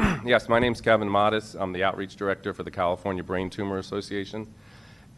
Yes, my name is Kevin Mottus. I'm the outreach director for the California Brain Tumor Association.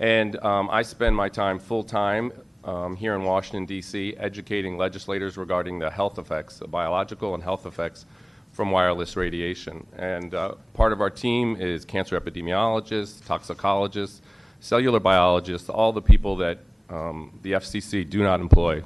And um, I spend my time full time um, here in Washington, D.C., educating legislators regarding the health effects, the biological and health effects from wireless radiation. And uh, part of our team is cancer epidemiologists, toxicologists, cellular biologists, all the people that um, the FCC do not employ.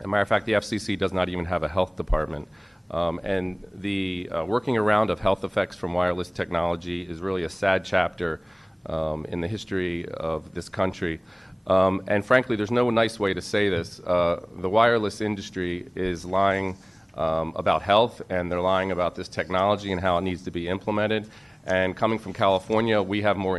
As a matter of fact, the FCC does not even have a health department. Um, and the uh, working around of health effects from wireless technology is really a sad chapter um, in the history of this country. Um, and frankly, there's no nice way to say this. Uh, the wireless industry is lying um, about health, and they're lying about this technology and how it needs to be implemented. And coming from California, we have more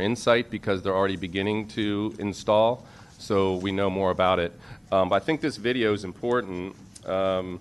insight because they're already beginning to install, so we know more about it. Um, but I think this video is important um,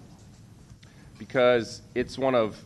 because it's one of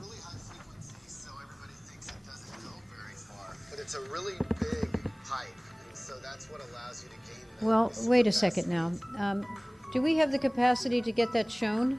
really high frequency, so everybody thinks it doesn't go very far. But it's a really big pipe, and so that's what allows you to gain. the- Well, wait a second now. Um, Do we have the capacity to get that shown?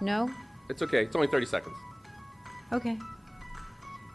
No? it's okay. It's only 30 seconds. Okay.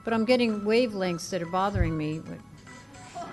But I'm getting wavelengths that are bothering me.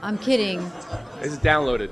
I'm kidding. This is downloaded.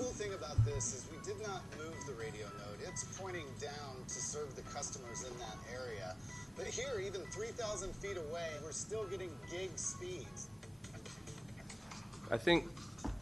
Cool thing about this is we did not move the radio node. It's pointing down to serve the customers in that area. But here, even 3,000 feet away, we're still getting gig speeds. I think,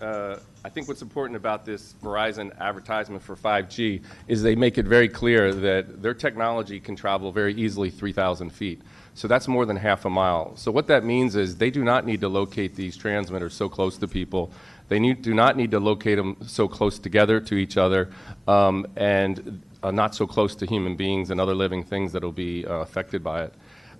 uh, I think what's important about this Verizon advertisement for 5G is they make it very clear that their technology can travel very easily 3,000 feet. So that's more than half a mile. So what that means is they do not need to locate these transmitters so close to people. They need, do not need to locate them so close together to each other um, and uh, not so close to human beings and other living things that will be uh, affected by it.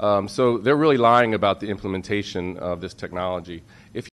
Um, so they're really lying about the implementation of this technology. If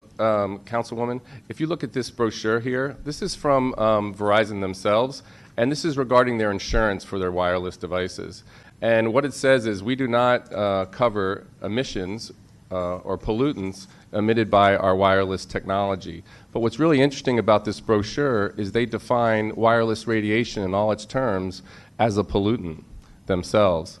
um, Councilwoman, if you look at this brochure here, this is from um, Verizon themselves, and this is regarding their insurance for their wireless devices. And what it says is we do not uh, cover emissions uh, or pollutants emitted by our wireless technology. But what's really interesting about this brochure is they define wireless radiation in all its terms as a pollutant themselves.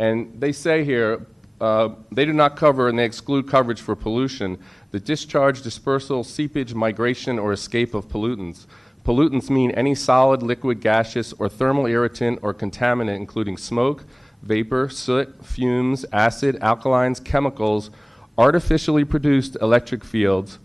And they say here, uh, they do not cover and they exclude coverage for pollution, the discharge, dispersal, seepage, migration, or escape of pollutants. Pollutants mean any solid, liquid, gaseous, or thermal irritant or contaminant, including smoke, vapor, soot, fumes, acid, alkalines, chemicals, artificially produced electric fields,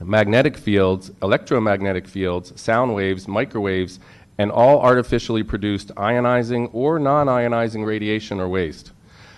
magnetic fields, electromagnetic fields, sound waves, microwaves, and all artificially produced ionizing or non ionizing radiation or waste.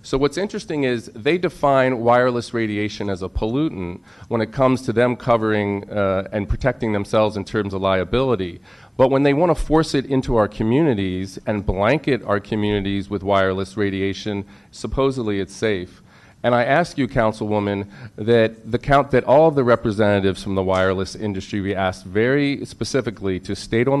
So, what's interesting is they define wireless radiation as a pollutant when it comes to them covering uh, and protecting themselves in terms of liability. But when they want to force it into our communities and blanket our communities with wireless radiation, supposedly it's safe. And I ask you, Councilwoman, that the count that all of the representatives from the wireless industry be asked very specifically to state on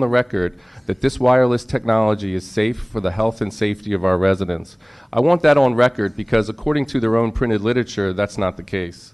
the record that this wireless technology is safe for the health and safety of our residents. I want that on record because, according to their own printed literature, that's not the case.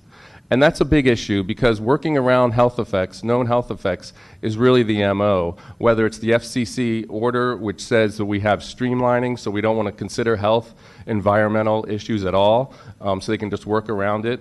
And that's a big issue because working around health effects, known health effects, is really the MO. Whether it's the FCC order, which says that we have streamlining, so we don't want to consider health, environmental issues at all, um, so they can just work around it.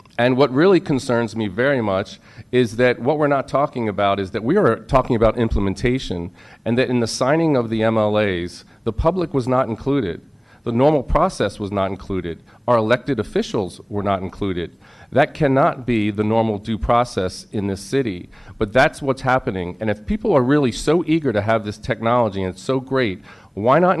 And what really concerns me very much is that what we're not talking about is that we are talking about implementation, and that in the signing of the MLAs, the public was not included. The normal process was not included. Our elected officials were not included. That cannot be the normal due process in this city. But that's what's happening. And if people are really so eager to have this technology and it's so great, why not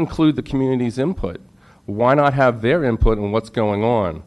include the community's input? Why not have their input on what's going on?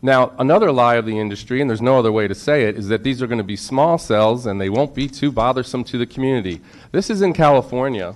Now, another lie of the industry, and there's no other way to say it, is that these are going to be small cells and they won't be too bothersome to the community. This is in California.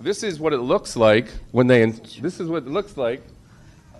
This is what it looks like when they, in- this is what it looks like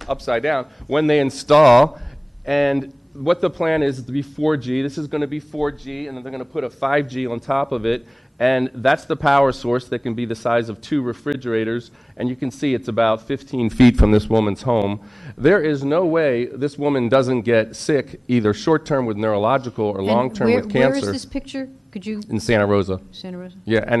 upside down when they install. And what the plan is to be 4G. This is going to be 4G, and then they're going to put a 5G on top of it. And that's the power source that can be the size of two refrigerators. And you can see it's about 15 feet from this woman's home. There is no way this woman doesn't get sick, either short term with neurological or long term with cancer. Where is this picture? Could you, in Santa Rosa. Santa Rosa? Yeah, and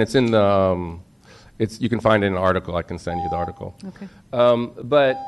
it's in the, um, It's, you can find it in an article. I can send you the article. Okay. Um, but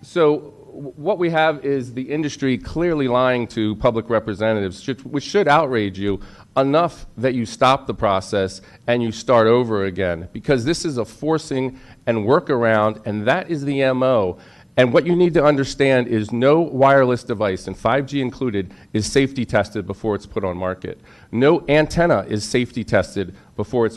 so w- what we have is the industry clearly lying to public representatives, should, which should outrage you enough that you stop the process and you start over again, because this is a forcing and workaround, and that is the MO. And what you need to understand is no wireless device, and 5G included, is safety tested before it's put on market. No antenna is safety tested before it's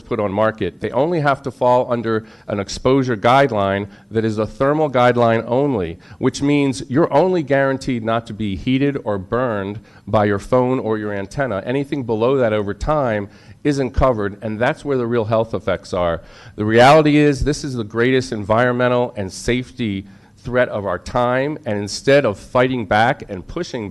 put on market. They only have to fall under an exposure guideline that is a thermal guideline only, which means you're only guaranteed not to be heated or burned by your phone or your antenna. Anything below that over time isn't covered, and that's where the real health effects are. The reality is, this is the greatest environmental and safety threat of our time, and instead of fighting back and pushing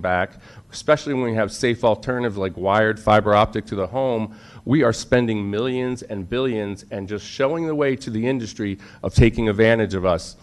back, especially when we have safe alternatives like wired fiber optic to the home, we are spending millions and billions and just showing the way to the industry of taking advantage of us.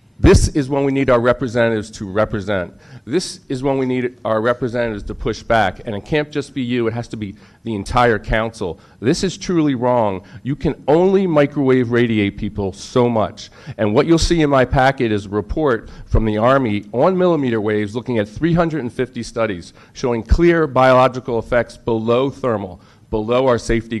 This is when we need our representatives to represent. This is when we need our representatives to push back. And it can't just be you, it has to be the entire council. This is truly wrong. You can only microwave radiate people so much. And what you'll see in my packet is a report from the Army on millimeter waves looking at 350 studies showing clear biological effects below thermal, below our safety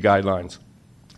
guidelines.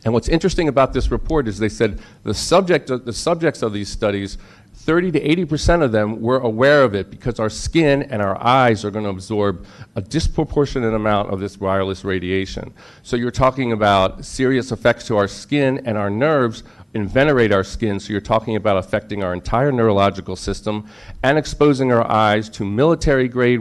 And what's interesting about this report is they said the subject the subjects of these studies 30 to 80 percent of them were aware of it because our skin and our eyes are going to absorb a disproportionate amount of this wireless radiation. So you're talking about serious effects to our skin and our nerves innervate our skin, so you're talking about affecting our entire neurological system and exposing our eyes to military grade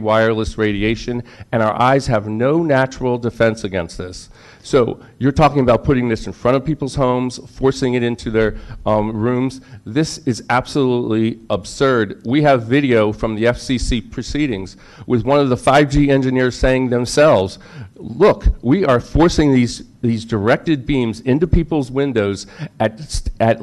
wireless radiation, and our eyes have no natural defense against this. So you're talking about putting this in front of people's homes, forcing it into their um, rooms. This is absolutely absurd. We have video from the FCC proceedings with one of the 5G engineers saying themselves, look, we are forcing these, these directed beams into people's windows at, at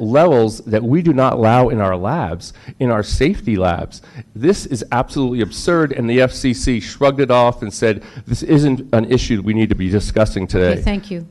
levels that we do not allow in our labs, in our safety labs. This is absolutely absurd, and the FCC shrugged it off and said, this isn't an issue we need to be discussing today. Okay, thank you.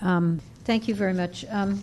Um, Thank you very much. Um,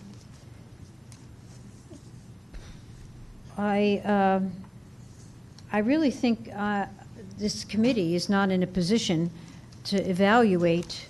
I, um, I really think uh, this committee is not in a position to evaluate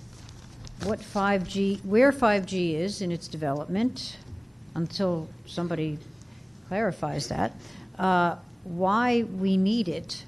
what 5G, where 5G is in its development, until somebody clarifies that, uh, why we need it,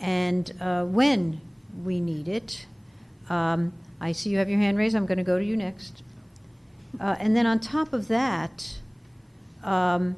and uh, when we need it. Um, I see you have your hand raised, I'm going to go to you next. Uh, And then on top of that, um,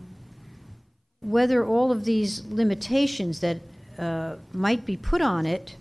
whether all of these limitations that uh, might be put on it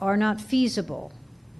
are not feasible.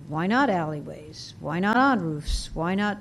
Why not alleyways? Why not on roofs? Why not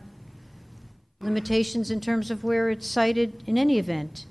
limitations in terms of where it's sited in any event?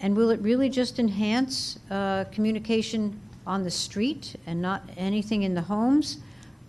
And will it really just enhance uh, communication on the street and not anything in the homes?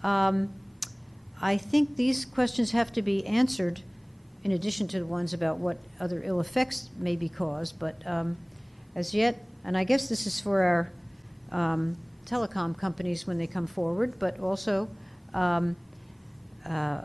Um, I think these questions have to be answered in addition to the ones about what other ill effects may be caused, but um, as yet, and I guess this is for our um, telecom companies when they come forward, but also, um, uh,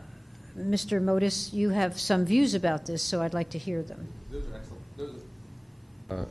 Mr. Mottus, you have some views about this, so I'd like to hear them. Those are excellent. Those are- Uh,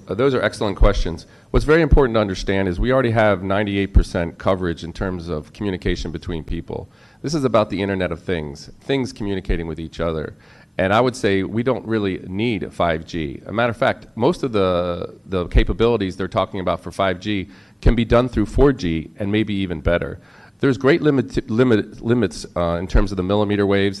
uh, Those are excellent questions. What's very important to understand is we already have 98% coverage in terms of communication between people. This is about the Internet of Things, things communicating with each other. And I would say we don't really need 5G. A matter of fact, most of the, the capabilities they're talking about for 5G can be done through 4G and maybe even better. There's great limit, limit, limits uh, in terms of the millimeter waves.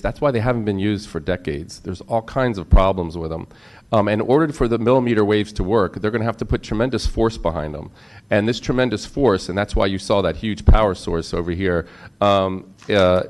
That's why they haven't been used for decades. There's all kinds of problems with them. Um, in order for the millimeter waves to work, they're going to have to put tremendous force behind them. And this tremendous force, and that's why you saw that huge power source over here, um, uh,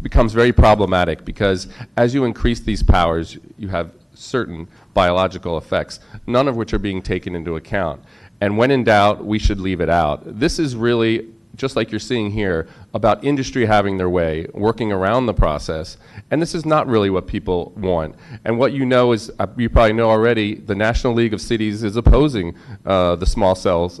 becomes very problematic because as you increase these powers, you have certain biological effects, none of which are being taken into account. And when in doubt, we should leave it out. This is really just like you're seeing here, about industry having their way, working around the process. And this is not really what people want. And what you know is, uh, you probably know already, the National League of Cities is opposing uh, the small cells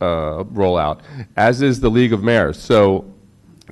uh, rollout, as is the League of Mayors. So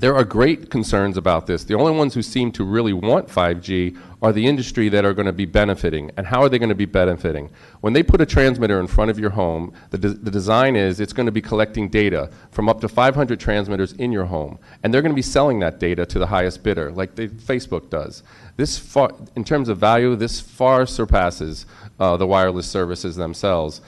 there are great concerns about this. The only ones who seem to really want 5G are the industry that are going to be benefiting. And how are they going to be benefiting? When they put a transmitter in front of your home, the, de- the design is it's going to be collecting data from up to 500 transmitters in your home. And they're going to be selling that data to the highest bidder, like they, Facebook does. This far, in terms of value, this far surpasses uh, the wireless services themselves.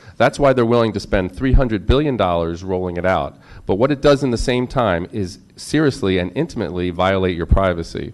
That's why they're willing to spend $300 billion rolling it out. But what it does in the same time is seriously and intimately violate your privacy.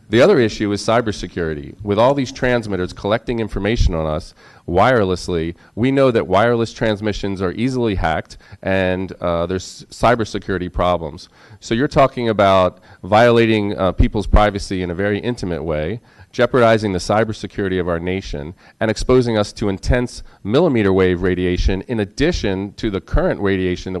The other issue is cybersecurity. With all these transmitters collecting information on us wirelessly, we know that wireless transmissions are easily hacked and uh, there's cybersecurity problems. So you're talking about violating uh, people's privacy in a very intimate way jeopardizing the cybersecurity of our nation, and exposing us to intense millimeter wave radiation in addition to the current radiation that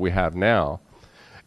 we have now.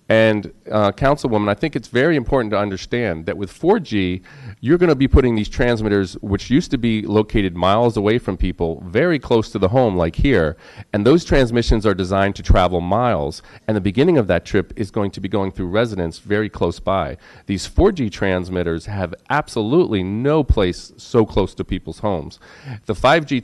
And uh, Councilwoman, I think it's very important to understand that with 4G, you're going to be putting these transmitters, which used to be located miles away from people, very close to the home, like here. And those transmissions are designed to travel miles. And the beginning of that trip is going to be going through residents very close by. These 4G transmitters have absolutely no place so close to people's homes. The 5G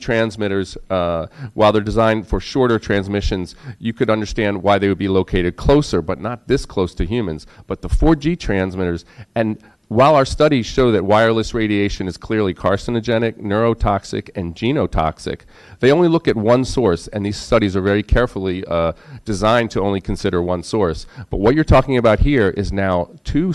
transmitters, uh, while they're designed for shorter transmissions, you could understand why they would be located closer, but not this close to humans. But the 4G transmitters, and while our studies show that wireless radiation is clearly carcinogenic, neurotoxic, and genotoxic, they only look at one source, and these studies are very carefully uh, designed to only consider one source. But what you're talking about here is now two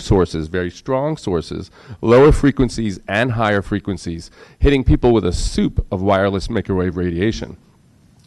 sources, very strong sources, lower frequencies and higher frequencies, hitting people with a soup of wireless microwave radiation.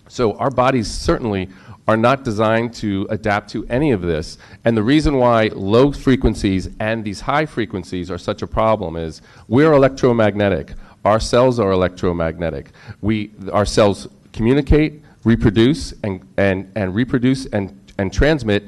So our bodies certainly are not designed to adapt to any of this. And the reason why low frequencies and these high frequencies are such a problem is we're electromagnetic. Our cells are electromagnetic. We, our cells communicate, reproduce, and, and, and reproduce and, and transmit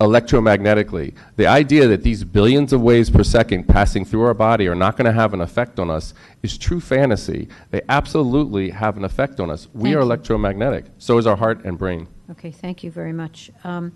electromagnetically. The idea that these billions of waves per second passing through our body are not going to have an effect on us is true fantasy. They absolutely have an effect on us. We Thank are electromagnetic. So is our heart and brain. Okay, thank you very much. Um,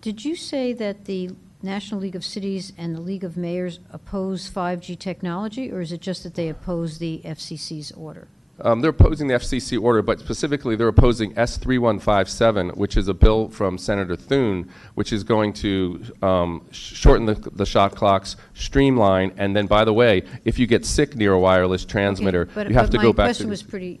Did you say that the National League of Cities and the League of Mayors oppose 5G technology, or is it just that they oppose the FCC's order? Um, they're opposing the FCC order, but specifically they're opposing S3157, which is a bill from Senator Thune, which is going to um, sh- shorten the, the shot clocks, streamline, and then, by the way, if you get sick near a wireless transmitter, Okay, but- you have but to go back to. My question was pretty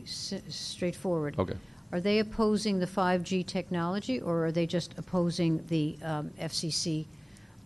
s- straightforward. Okay. Are they opposing the 5G technology, or are they just opposing the um, FCC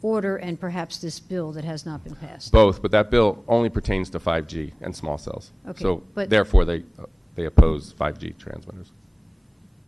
order and perhaps this bill that has not been passed? Both, but that bill only pertains to 5G and small cells. Okay, So but- therefore, they, uh, they oppose 5G transmitters.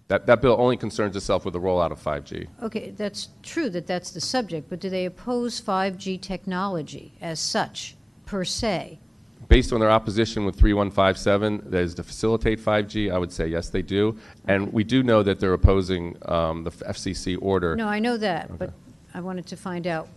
That, that bill only concerns itself with the rollout of 5G. Okay, that's true that that's the subject, but do they oppose 5G technology as such, per se? Based on their opposition with 3157, that is to facilitate 5G, I would say yes, they do. And we do know that they're opposing um, the FCC order. No, I know that, but Okay. I wanted to find out,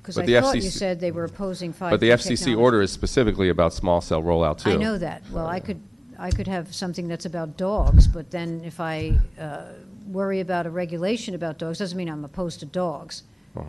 because But I the thought you FCC said they were opposing 5G But the FCC technology. order is specifically about small cell rollout, too. I know that. Well, I could, I could have something that's about dogs, but then if I uh, worry about a regulation about dogs, doesn't mean I'm opposed to dogs.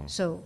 So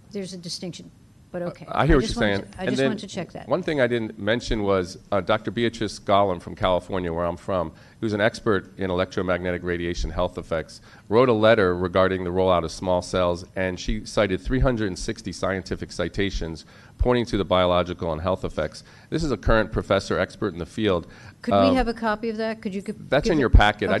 there's a distinction, but okay. I hear what you're wanted saying. to- I And just then wanted to check that. One thing I didn't mention was uh, Dr. Beatrice Golomb from California, where I'm from, who's an expert in electromagnetic radiation health effects, wrote a letter regarding the rollout of small cells, and she cited 360 scientific citations pointing to the biological and health effects. This is a current professor expert in the field. Could Um, we have a copy of that? Could you? gi- That's give in your packet. I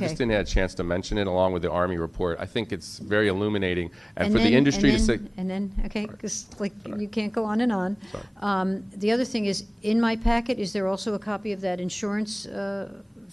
just didn't have a chance to mention it along with the Army report. I think it's very illuminating. And for then- the industry to and say, And then, okay, because like, you can't go on and on. Um, The other thing is, in my packet, is there also a copy of that insurance uh,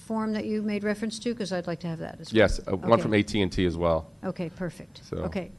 form that you made reference to? Because I'd like to have that as well. yes, uh, one Okay. from AT&T as well. Okay, perfect. So- Okay.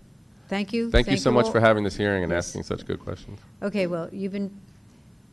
Thank you. Thank you so much all. for having this hearing and Yes. asking such good questions. Okay, well, you've been,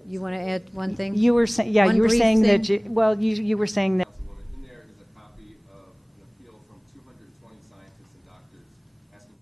you want to add one thing? You were saying, yeah, One you were brief saying that, thing? you well, you, you were saying that Councilwoman, in there is a copy of an appeal from 220 scientists and doctors asking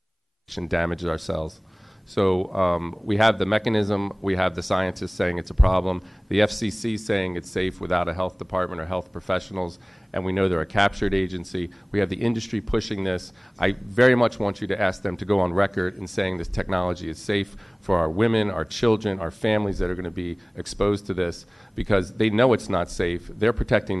for damages our cells. So um, we have the mechanism, we have the scientists saying it's a problem, the FCC saying it's safe without a health department or health professionals, and we know they're a captured agency. We have the industry pushing this. I very much want you to ask them to go on record in saying this technology is safe for our women, our children, our families that are going to be exposed to this because they know it's not safe. They're protecting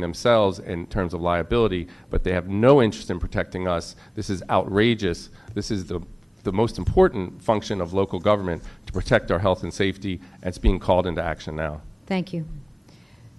themselves in terms of liability, but they have no interest in protecting us. This is outrageous. This is the the most important function of local government to protect our health and safety, and it's being called into action now. Thank you.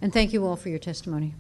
And thank you all for your testimony.